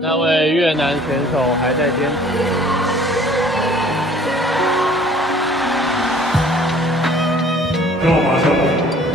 那位越南选手还在坚持。跳马项目，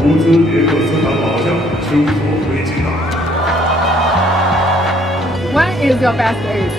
乌兹别克斯坦马将丘索推进党。When is your best age?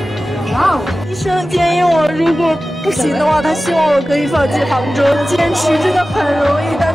Wow！医生建议我，如果不行的话，他希望我可以放弃杭州。坚持真的很容易，但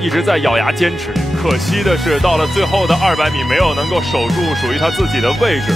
一直在咬牙坚持，可惜的是，到了最后的二百米，没有能够守住属于他自己的位置。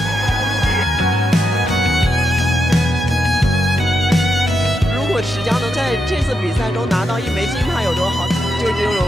如果池江能在这次比赛中拿到一枚金牌有多好，就是这种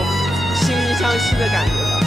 惺惺相惜的感觉吧。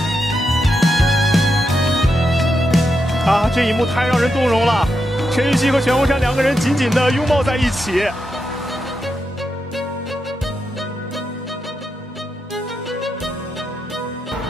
啊，这一幕太让人动容了！陈芋汐和全红婵两个人紧紧的拥抱在一起。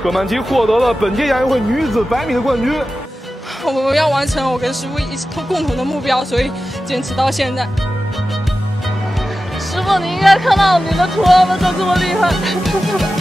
葛曼棋获得了本届亚运会女子百米的冠军。我们要完成我跟师傅一起共同的目标，所以坚持到现在。师傅，你应该看到你的徒儿们都这么厉害。